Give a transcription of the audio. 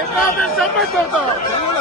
你到底什么时候